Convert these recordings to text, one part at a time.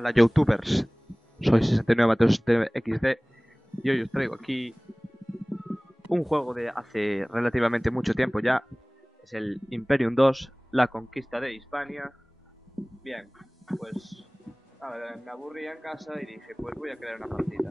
Hola youtubers, soy 69XD y hoy os traigo aquí un juego de hace relativamente mucho tiempo ya, es el Imperium 2, la conquista de Hispania. Bien, pues me aburría en casa y dije, pues voy a crear una partida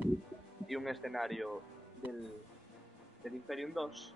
y un escenario del, del Imperium 2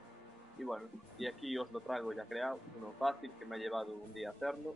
y bueno, y aquí os lo traigo ya creado, uno fácil que me ha llevado un día hacerlo,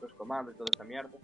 los comandos y toda esta mierda.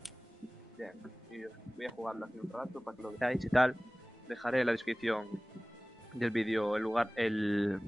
Bien, y voy a jugarlo aquí un rato para que lo veáis y tal. Dejaré en la descripción del vídeo el lugar, el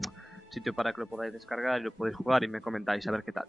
sitio para que lo podáis descargar y lo podéis jugar y me comentáis a ver qué tal.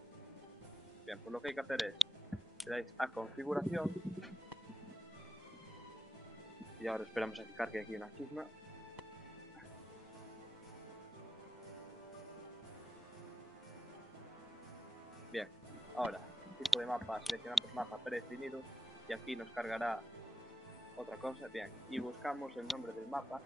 Bien, pues lo que hay que hacer es, le dais a configuración y ahora esperamos a que cargue aquí una chisma. Bien, ahora, tipo de mapa, seleccionamos mapa predefinido y aquí nos cargará otra cosa, bien, y buscamos el nombre del mapa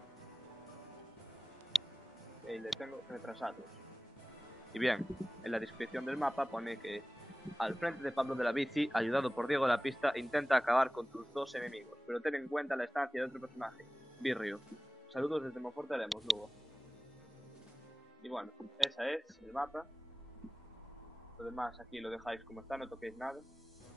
y le tengo retrasados. Y bien, en la descripción del mapa pone que al frente de Pablo de la Bici, ayudado por Diego de la Pista, intenta acabar con tus dos enemigos, pero ten en cuenta la estancia de otro personaje, Birrio. Saludos desde Monforte Lemos, Lugo. Y bueno, esa es el mapa. Lo demás aquí lo dejáis como está, no toquéis nada.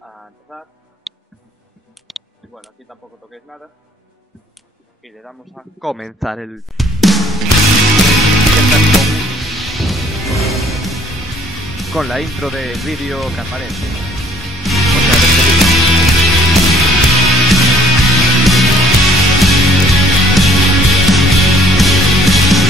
A empezar. Bueno, aquí tampoco toquéis nada. Y le damos a comenzar el... Con la intro del vídeo que aparece.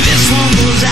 This one goes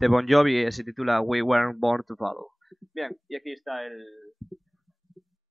de Bon Jovi y se titula We Weren't Born to Follow. Bien, y aquí está el,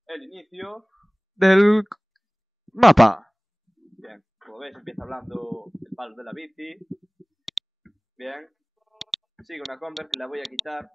el inicio del mapa. Bien, como veis empieza hablando el palo de la bici. Bien, sigue una convert que la voy a quitar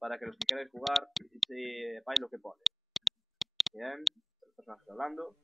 para que los que queráis jugar sepáis lo que pone. Bien, el personaje hablando.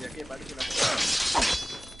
Y aquí aparece una cosa.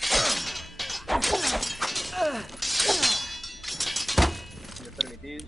Me permitís.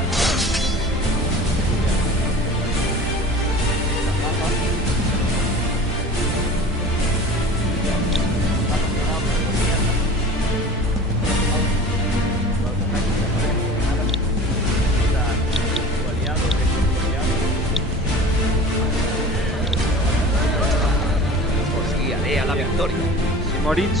Morís,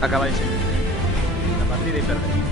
acabáis en la partida y perdéis.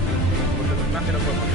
Porque el personaje no puede morir.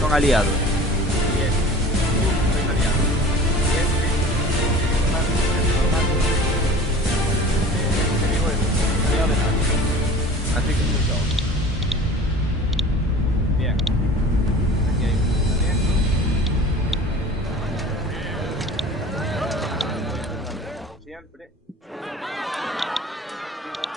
Son aliados.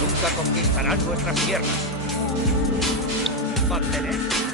Nunca conquistarán nuestras tierras. Mantener.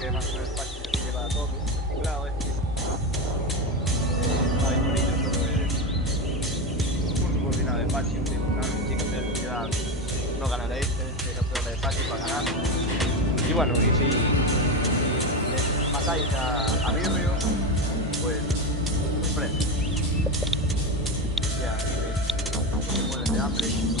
Thank you.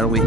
Are? Voy a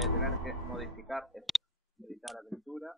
tener que modificar esto. Editar aventura.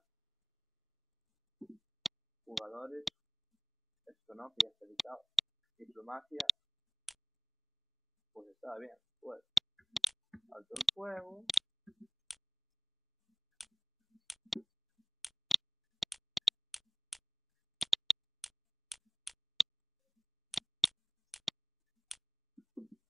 Jugadores. Esto no, que ya está editado. Diplomacia. Pues está bien. Pues. Alto el fuego.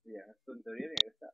Ya, esto en teoría tiene que estar.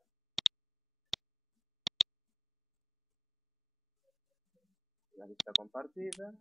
La lista compartida.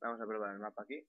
Vamos a probar el mapa aquí.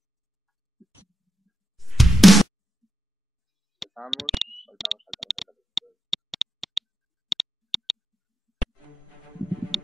Empezamos, saltamos, saltamos,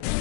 saltamos.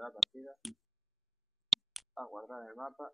la partida, a guardar el mapa.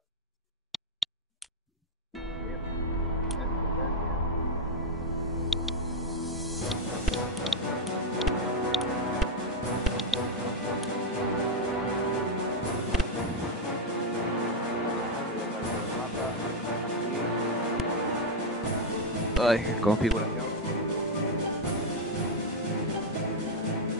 Ay, configuración.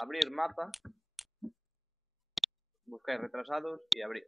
Abrir mapa. Buscáis retrasados y abrir.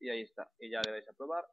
Y ahí está. Y ya le dais a probar.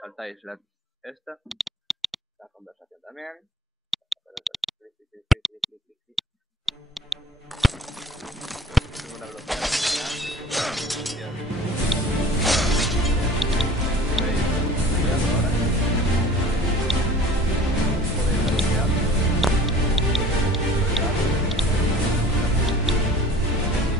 Saltáis la, esta. La conversación también.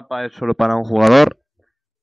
Mapa es solo para un jugador,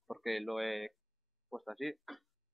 porque lo he puesto así.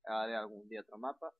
Haré algún día otro mapa.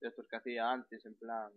De estos que hacía antes, en plan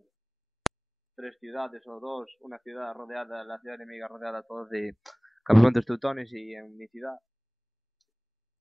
tres ciudades o dos, una ciudad rodeada, la ciudad enemiga rodeada todos de campamentos teutones y en mi ciudad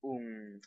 un,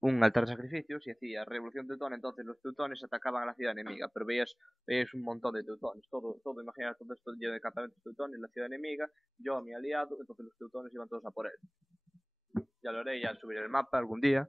un altar de sacrificios y hacía revolución teutón, entonces los teutones atacaban a la ciudad enemiga, pero veías, veías un montón de teutones, todo, todo, imaginar todo esto lleno de campamentos teutones, la ciudad enemiga, yo mi aliado, entonces los teutones iban todos a por él. Ya lo haré, ya subiré el mapa algún día,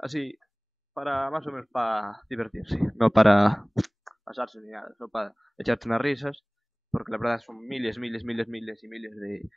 así, para más o menos para divertirse, no para pasarse ni nada, solo para echarte unas risas, porque la verdad son miles, miles, miles, miles y miles de,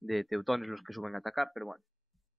de teutones los que suben a atacar, pero bueno.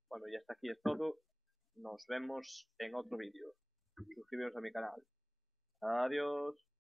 Bueno, ya hasta aquí es todo. Nos vemos en otro vídeo. Suscribiros a mi canal. Adiós.